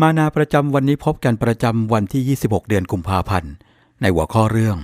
มานาประจำวันนี้พบกันประจำวันที่ 26 เดือนกุมภาพันธ์ ในหัวข้อเรื่อง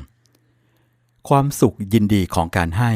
ความสุขยินดีของการให้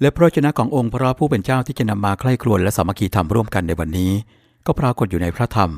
และพระชนะขององค์พระผู้เป็นเจ้าที่จะนำมาใคร่ครวญและสามัคคีธรรมร่วมกันในวันนี้ ก็ปรากฏอยู่ในพระธรรม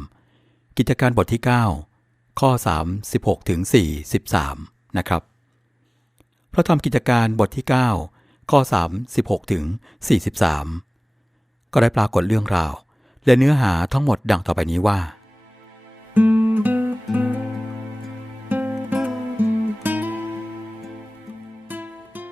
กิจการบทที่ 9 ข้อ36ถึง43นะครับ พระธรรมกิจการบทที่ 9 ข้อ36ถึง43 ก็ได้ปรากฏเรื่องราว และเนื้อหาทั้งหมดดังต่อไปนี้ว่า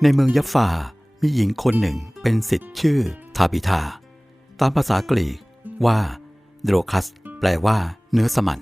ในเมืองยัฟฟา มีหญิงคนหนึ่งเป็นสิทธิ์ชื่อทาบิธาตามภาษากรีกว่าโดรคัส แปลว่า เนื้อสมัน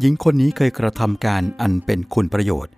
หญิงคนนี้เคยกระทำการอันเป็นคุณประโยชน์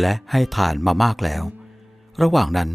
และให้ทานมามากแล้ว ระหว่างนั้น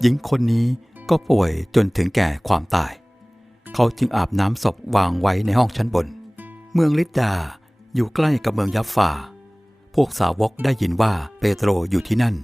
หญิงคนนี้ก็ป่วยจนถึงแก่ความตาย เขาจึงอาบน้ำศพวางไว้ในห้องชั้นบน เมืองลิดดาอยู่ใกล้กับเมืองยัฟฟาพวกสาวกได้ยินว่าเปโตรอยู่ที่นั่น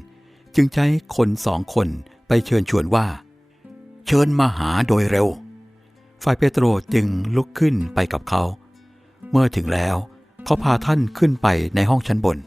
จึงใช้คนสองคนไปเชิญชวนว่า เชิญมาหาโดยเร็ว ฝ่ายเปโตรจึงลุกขึ้นไปกับเขา เมื่อถึงแล้วเขาพาท่านขึ้นไปในห้องชั้นบน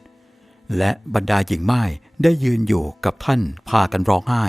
และบรรดาหญิงไม้ได้ยืนอยู่กับท่านพากันร้องไห้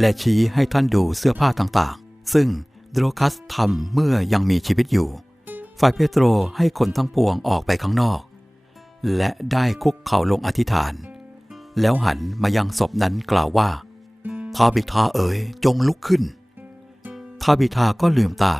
และชี้ให้ท่านดูเสื้อผ้าต่างๆ ซึ่ง โดรคัสทำเมื่อยังมีชีวิตอยู่ ฝ่ายเปโตรให้คนทั้งปวงออกไปข้างนอก และได้คุกเข่าลงอธิษฐาน แล้วหันมายังศพนั้นกล่าวว่า ทาบิทาเอ๋ยจงลุกขึ้น ทาบิทาก็ลืมตา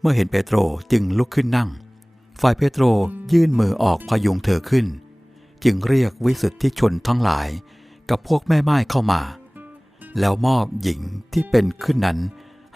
เมื่อเห็นเปโตรจึงลุกขึ้นนั่ง ฝ่ายเปโตรยื่นมือออกพยุงเธอขึ้น จึงเรียกวิสุทธิชนทั้งหลายกับพวกแม่ไม้เข้ามา แล้วมอบหญิงที่เป็นขึ้นนั้น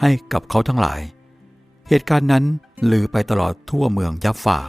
ให้กับเขาทั้งหลาย เหตุการณ์นั้นลือไปตลอดทั่วเมืองยัฟฟา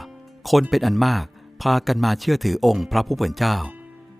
คนเป็นอันมากพากันมาเชื่อถือองค์พระผู้เป็นเจ้า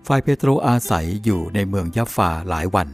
ฝ่ายเปโตรอาศัยอยู่ในเมืองยัฟฟาหลายวัน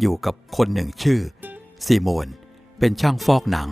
อยู่กับคนหนึ่งชื่อซีโมน เป็นช่างฟอกหนัง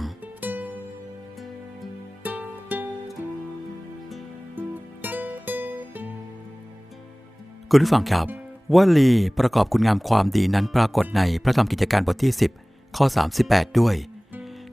คุณผู้ฟังครับวลีประกอบคุณงามความดีนั้นปรากฏในพระธรรมกิจการบทที่ 10 ข้อ 38 ด้วย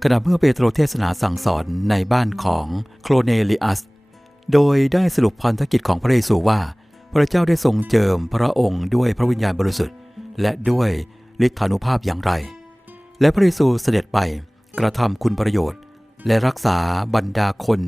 ขณะเมื่อเปโตรเทศนาสั่งสอนในบ้านของโครเนลิอัส โดยได้สรุปพันธกิจของพระเยซูว่า พระเจ้าได้ทรงเจิมพระองค์ด้วยพระวิญญาณบริสุทธิ์ และด้วยฤทธานุภาพอย่างไร และพระเยซูเสด็จไปกระทำคุณประโยชน์ และรักษาบรรดาคน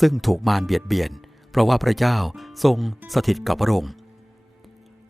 ซึ่งถูกมารเบียดเบียน เพราะว่าพระเจ้าทรงสถิตกับพระองค์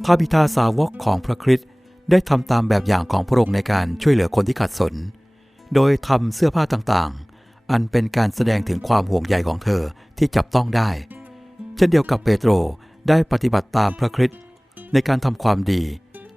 พระบิดาสาวกของพระคริสต์ ได้ทำตามแบบอย่างของพระองค์ในการช่วยเหลือคนที่ขัดสน โดยทำเสื้อผ้าต่างๆ อันเป็นการแสดงถึงความห่วงใยของเธอที่จับต้องได้ เช่นเดียวกับเปโตรได้ปฏิบัติตามพระคริสต์ในการทำความดี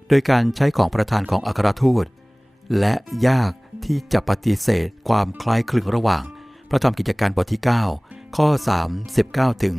โดยการใช้ของประธานของอัครทูต และยากที่จะปฏิเสธความคล้ายคลึงระหว่าง พระธรรมกิจการบทที่ 9 ข้อ39ถึง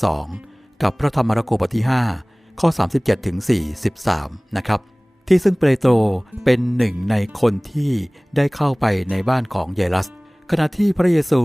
42 กับพระธรรมมาระโกบทที่ 5 ข้อ 37ถึง43 นะครับ ที่ซึ่งเปโตรเป็นหนึ่งในคนที่ได้เข้าไปในบ้านของเยลัส ขณะที่พระเยซู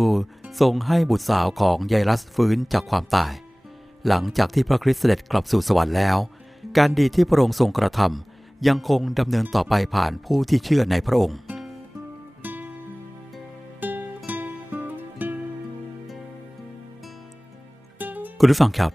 ทรงให้บุตรสาวของเยลัสฟื้นจากความตาย หลังจากที่พระคริสต์เสด็จกลับสู่สวรรค์แล้ว การดีที่พระองค์ทรงกระทำยังคงดำเนินต่อไปผ่านผู้ที่เชื่อในพระองค์คุณผู้ฟังครับ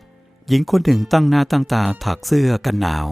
หญิงคนหนึ่งตั้งหน้าตั้งตาถักเสื้อกันหนาว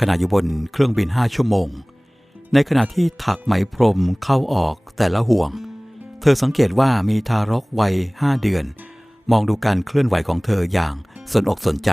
ขณะอยู่บนเครื่องบินห้าชั่วโมง ในขณะที่ถักไหมพรมเข้าออกแต่ละห่วง เธอสังเกตว่ามีทารกวัยห้าเดือน มองดูการเคลื่อนไหวของเธออย่างสนอกสนใจ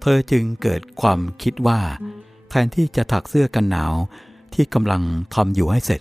เธอจึงเกิดความคิดว่า แทนที่จะถักเสื้อกันหนาวที่กำลังทำอยู่ให้เสร็จ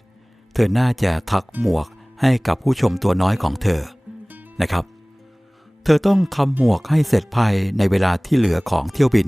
เธอน่าจะถักหมวกให้กับผู้ชมตัวน้อยของเธอนะครับ เธอต้องทำหมวกให้เสร็จภายในเวลาที่เหลือของเที่ยวบิน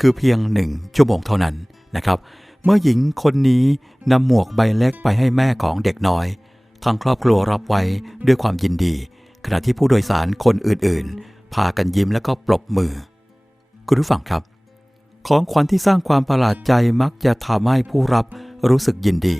คือเพียงหนึ่งชั่วโมงเท่านั้นนะครับ เมื่อหญิงคนนี้นำหมวกใบเล็กไปให้แม่ของเด็กน้อย ทางครอบครัวรับไว้ด้วยความยินดี ขณะที่ผู้โดยสารคนอื่นๆ พากันยิ้มแล้วก็ปรบมือ คุณผู้ฟังครับ ของขวัญที่สร้างความประหลาดใจมักจะทำให้ผู้รับรู้สึกยินดี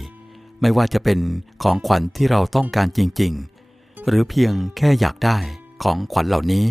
ไม่ว่าจะเป็นของขวัญที่เราต้องการจริง ๆ หรือเพียงแค่อยากได้ของขวัญเหล่านี้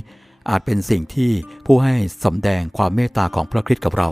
อาจเป็นสิ่งที่ผู้ให้สำแดงความเมตตาของพระคริสต์กับเรา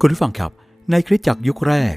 คุณผู้ฟังครับ ในคริสตจักรยุคแรก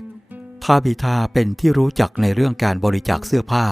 ทาบิทาเป็นที่รู้จักในเรื่องการบริจาคเสื้อผ้า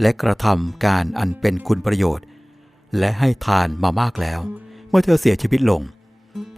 และกระทำการอันเป็นคุณประโยชน์ และให้ทานมามากแล้ว เมื่อเธอเสียชีวิตลง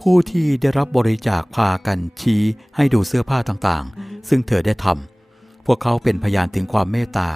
ผู้ที่ได้รับบริจาคพากันชี้ให้ดูเสื้อผ้าต่างๆ ซึ่งเธอได้ทำพวกเขาเป็นพยานถึงความเมตตา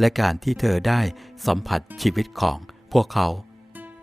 และการที่เธอได้สัมผัสชีวิตของพวกเขา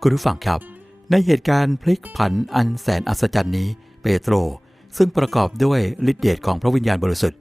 คุณผู้ฟังครับ ในเหตุการณ์พลิกผันอันแสนอัศจรรย์นี้ เปโตร ซึ่งประกอบด้วยฤทธิเดชของพระวิญญาณบริสุทธิ์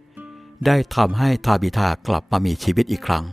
ได้ทำให้ทาบิทากลับมามีชีวิตอีกครั้ง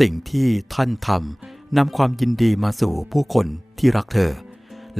สิ่งที่ท่านทำนำความยินดีมาสู่ผู้คนที่รักเธอ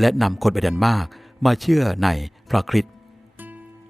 และนำคนไปดันมากมาเชื่อในพระคริสต์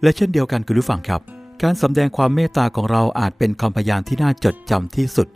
และเช่นเดียวกันคุณผู้ฟังครับ การสำแดงความเมตตาของเราอาจเป็นคำพยานที่น่าจดจำที่สุด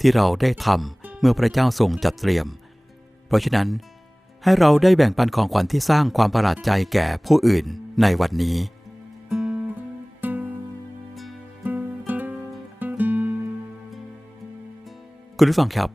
ที่เราได้ทำเมื่อพระเจ้าทรงจัดเตรียม เพราะฉะนั้น ให้เราได้แบ่งปันของขวัญที่สร้างความประหลาดใจแก่ผู้อื่นในวันนี้ คุณผู้ฟังครับ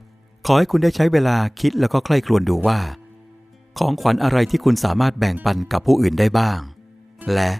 ขอให้คุณได้ใช้เวลาคิดแล้วก็ใคร่ครวญดูว่า ของขวัญอะไรที่คุณสามารถแบ่งปันกับผู้อื่นได้บ้าง และ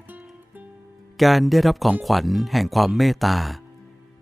การได้รับของขวัญแห่งความเมตตา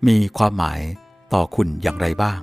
มีความหมายต่อคุณอย่างไรบ้าง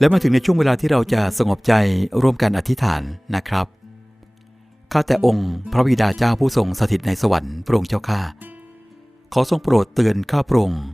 และมาถึงในช่วงเวลาที่เราจะสงบใจร่วมกันอธิษฐานนะครับ ข้าแต่องค์ พระบิดาเจ้าผู้ทรงสถิตในสวรรค์พระองค์เจ้าข้า ขอทรงโปรดเตือนข้าพระองค์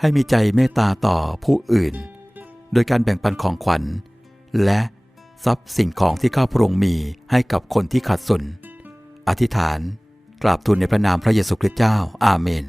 ให้มีใจเมตตาต่อผู้อื่น โดยการแบ่งปันของขวัญ และทรัพย์สิ่งของที่ข้าพระองค์มีให้กับคนที่ขัดสน อธิษฐานกราบทูลในพระนามพระเยซูคริสต์เจ้า อาเมน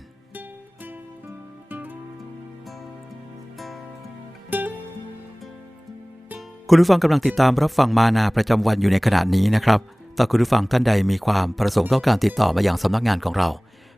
คุณผู้ฟังกำลังติดตามรับฟังมานาประจำวันอยู่ในขณะนี้นะครับถ้าคุณผู้ฟังท่านใดมีความประสงค์ต้องการติดต่อมาอย่างสำนักงานของเรา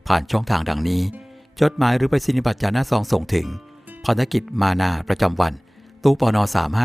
ผ่านช่องทางดังนี้ จดหมายหรือไปสินิบัตจาหน้าซองส่งถึงพันธกิจมานาประจำวัน ตู้ปน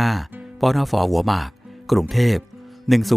35ปนฟหัวหมาก กรุงเทพ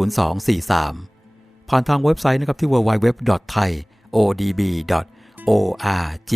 10243 ผ่านทางเว็บไซต์นะครับที่ www.thaiodb.org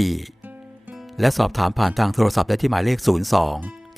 และสอบถามผ่านทางโทรศัพท์ได้ที่หมายเลข 02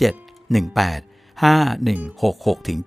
718 5166ถึง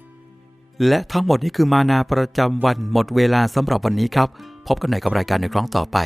7และทั้งหมดนี้คือมานาประจำวันหมดเวลาสำหรับวันนี้ครับ พบกันใหม่กับรายการในครั้งต่อไป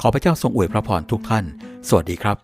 ขอพระเจ้าทรงอวยพระพรทุกท่าน สวัสดีครับ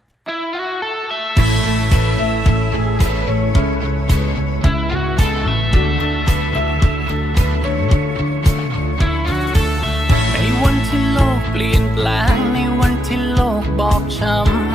ในวันที่โลกเปลี่ยนแปลงในวันที่โลกบอบช้ำ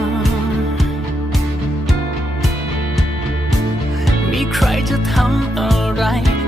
ใครจะทำอะไร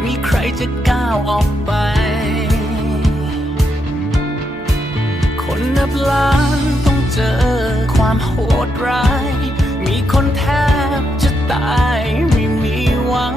มีใครจะก้าวออกไป คนนับล้านต้องเจอความโหดร้าย มีคนแทบจะตายไม่มีหวัง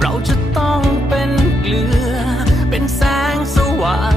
เราจะต้องเป็นเกลือ เป็นแสงสว่าง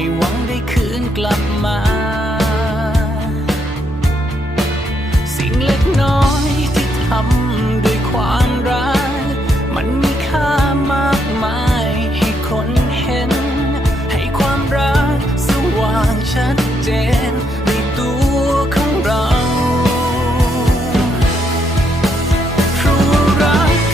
ไม่หวังได้คืนกลับ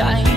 I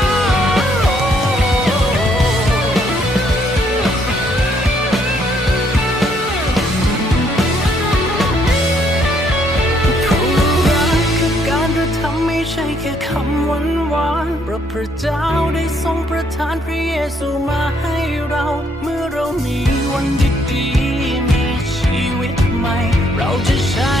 สู่มาให้เรา เมื่อเรามีวันดีๆมีชีวิตใหม่ เราจะใช้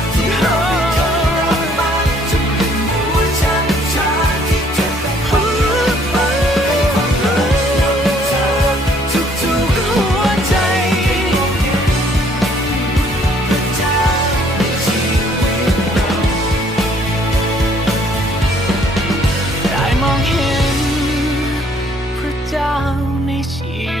一起。